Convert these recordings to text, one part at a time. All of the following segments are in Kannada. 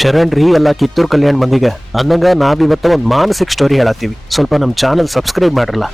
ಶರಣ್ ರೀ ಎಲ್ಲ ಕಿತ್ತೂರು ಕಲ್ಯಾಣ ಮಂದಿಗೆ. ಅಂದಂಗ ನಾವಿವತ್ತ ಒಂದು ಮಾನಸಿಕ ಸ್ಟೋರಿ ಹೇಳತ್ತೀವಿ. ಸ್ವಲ್ಪ ನಮ್ಮ ಚಾನಲ್ ಸಬ್ಸ್ಕ್ರೈಬ್ ಮಾಡ್ರಲ್ಲ.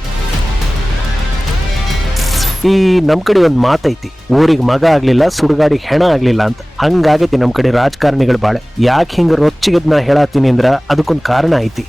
ಈ ನಮ್ಮ ಕಡೆ ಒಂದು ಮಾತೈತಿ. ಊರಿಗೆ ಮಗ ಆಗ್ಲಿಲ್ಲ, ಸುಡುಗಾಡಿಗೆ ಹೆಣ ಆಗ್ಲಿಲ್ಲ ಅಂತ. ಹಂಗಾಗೈತಿ ನಮ್ಮ ಕಡೆ ರಾಜಕಾರಣಿಗಳು ಬಾಳೆ. ಯಾಕೆ ಹಿಂಗ ರೊಚ್ಚಿಗದ್ ನಾ ಹೇಳತ್ತೀನಿ ಅಂದ್ರ ಅದಕ್ಕೊಂದು ಕಾರಣ ಐತಿ.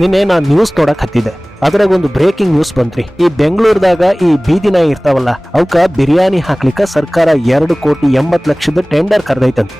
ನಿನ್ನೆ ನಾನು ನ್ಯೂಸ್ ನೋಡಕ್ ಹತ್ತಿದ್ದೆ. ಅದ್ರಾಗ ಒಂದು ಬ್ರೇಕಿಂಗ್ ನ್ಯೂಸ್ ಬಂತ್ರಿ. ಈ ಬೆಂಗಳೂರದಾಗ ಈ ಬೀದಿ ನಾಯಿ ಇರ್ತಾವಲ್ಲ ಅವಕ್ಕ ಬಿರಿಯಾನಿ ಹಾಕ್ಲಿಕ್ಕ ಸರ್ಕಾರ ಎರಡು ಕೋಟಿ ಎಂಬತ್ ಲಕ್ಷದ ಟೆಂಡರ್ ಕರೆದೈತಂತ.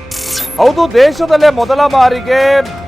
ಹೌದು, ದೇಶದಲ್ಲೇ ಮೊದಲ ಬಾರಿಗೆ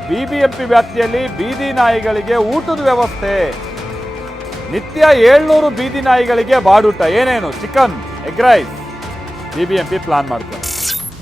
ಬಿಬಿಎಂಪಿ ವ್ಯಾಪ್ತಿಯಲ್ಲಿ ಬೀದಿ ನಾಯಿಗಳಿಗೆ ಊಟದ ವ್ಯವಸ್ಥೆ. ನಿತ್ಯ ಏಳ್ನೂರು ಬೀದಿ ನಾಯಿಗಳಿಗೆ ಬಾಡೂಟ. ಏನೇನು? Chicken egg rice BBMP plan ಮಾಡ್ತಾರೆ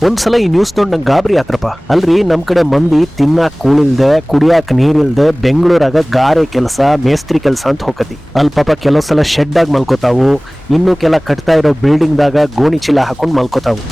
ಒಂದ್ಸಲ ಈ ನ್ಯೂಸ್ ನೋಡಿ ನಂಗೆ ಗಾಬರಿ ಆತ್ರಪ್ಪ. ಅಲ್ರಿ, ನಮ್ ಕಡೆ ಮಂದಿ ತಿನ್ನಾಕ್ ಕೂಳಿಲ್ದೆ ಕುಡಿಯಾಕ ನೀರಿಲ್ದೆ ಬೆಂಗಳೂರಾಗ ಗಾರೆ ಕೆಲಸ, ಮೇಸ್ತ್ರಿ ಕೆಲಸ ಅಂತ ಹೋಗತಿ ಅಲ್ಲಿ ಪಾಪ ಕೆಲವು ಸಲ ಶೆಡ್ ಆಗಿ ಮಲ್ಕೋತಾವು. ಇನ್ನು ಕೆಲ ಕಟ್ತಾ ಇರೋ ಬಿಲ್ಡಿಂಗ್ ದಾಗ ಗೋಣಿ ಚೀಲ ಹಾಕೊಂಡು ಮಲ್ಕೋತಾವು.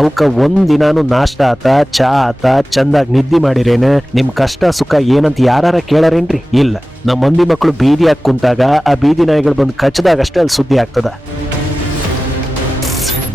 ಅವಕ್ಕ ಒಂದ್ ದಿನಾನು ನಾಷ್ಟ ಆತ, ಚಾ ಆತ, ಚಂದಾಗಿ ನಿದ್ದಿ ಮಾಡಿರೇನ? ನಿಮ್ ಕಷ್ಟ ಸುಖ ಏನಂತ ಯಾರಾರ ಕೇಳಾರೇನ್ರಿ? ಇಲ್ಲ. ನಮ್ಮ ಮಂದಿ ಮಕ್ಕಳು ಹಾಕಿ ಕುಂತಾಗ, ಆ ಬೀದಿ ನಾಯಿಗಳು ಬಂದು ಕಚ್ಚದಾಗಷ್ಟೇ ಅಲ್ಲಿ ಸುದ್ದಿ ಆಗ್ತದ.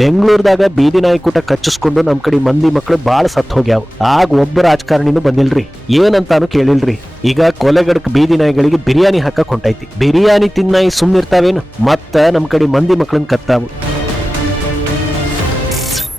ಬೆಂಗಳೂರದಾಗ ಬೀದಿ ನಾಯಿ ಕೂಟ ಕಚ್ಚಿಸ್ಕೊಂಡು ನಮ್ ಕಡೆ ಮಂದಿ ಮಕ್ಕಳು ಬಾಳ ಸತ್ ಹೋಗ್ಯಾವ. ಆಗ ಒಬ್ಬ ರಾಜಕಾರಣಿನೂ ಬಂದಿಲ್ರಿ. ಏನಂತಾನು ಕೇಳಿಲ್ರಿ. ಈಗ ಕೊಲೆಗಡಕ್ ಬೀದಿ ನಾಯಿಗಳಿಗೆ ಬಿರಿಯಾನಿ ಹಾಕಕ್ ಹೊಂಟೈತಿ. ಬಿರಿಯಾನಿ ತಿನ್ನಾಯಿ ಸುಮ್ನಿರ್ತಾವೇನು ಮತ್ತ ನಮ್ ಕಡೆ ಮಂದಿ ಮಕ್ಕಳನ್ನ ಕತ್ತಾವು.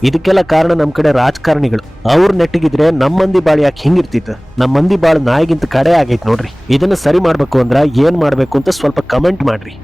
ಇದಕ್ಕೆಲ್ಲ ಕಾರಣ ನಮ್ ಕಡೆ ರಾಜಕಾರಣಿಗಳು. ಅವ್ರ ನೆಟ್ಟಿಗಿದ್ರೆ ನಮ್ ಮಂದಿ ಬಾಳ್ ಯಾಕೆ ಹಿಂಗಿರ್ತಿತ್ತು ನಮ್ ಮಂದಿ ಬಾಳ್ ನಾಯಿಗಿಂತ ಕಡೆ ಆಗೈತ್ ನೋಡ್ರಿ. ಇದನ್ನ ಸರಿ ಮಾಡ್ಬೇಕು ಅಂದ್ರ ಏನ್ ಮಾಡ್ಬೇಕು ಅಂತ ಸ್ವಲ್ಪ ಕಮೆಂಟ್ ಮಾಡ್ರಿ.